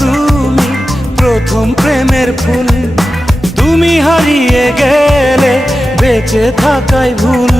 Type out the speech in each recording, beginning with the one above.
তুমি প্রথম প্রেমের ফুল। তুমি হারিয়ে গেলে বেঁচে থাকাই ভুল।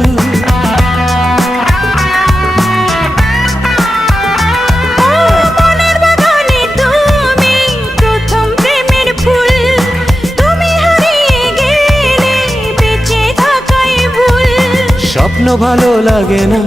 স্বপ্ন ভালো লাগে না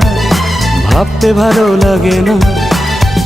ভাবতে ভালো লাগে না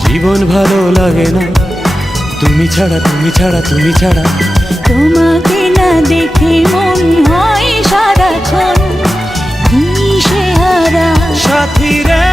জীবন ভালো লাগে না। তুমি ছাড়া তুমি ছাড়া তুমি ছাড়া। তোমাকে না দেখে মন হয় সারাক্ষণ দিশেহারা সাথী রে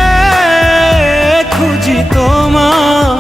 খুঁজি তোমার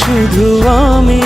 শুধু আমি।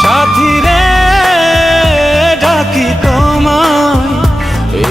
সাথী রে ডাকি তোমায়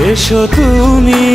এসো তুমি।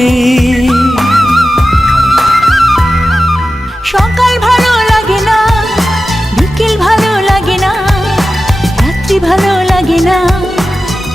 না।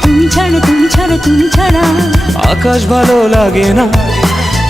তুমি ছাড়া তুমি ছাড়া তুমি ছাড়া। আকাশ ভালো লাগে না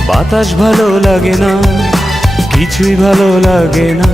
বাতাস ভালো লাগে না কিছুই ভালো লাগে না।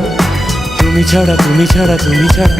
তুমি ছাড়া তুমি ছাড়া তুমি ছাড়া।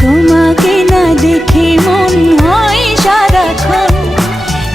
তোমাকে না দেখে মন হয় সারাক্ষণ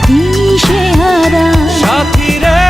দিশে হারা? সাথী রে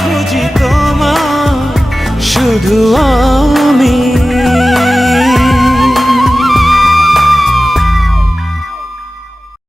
খুঁজি তোমার শুধু আমি।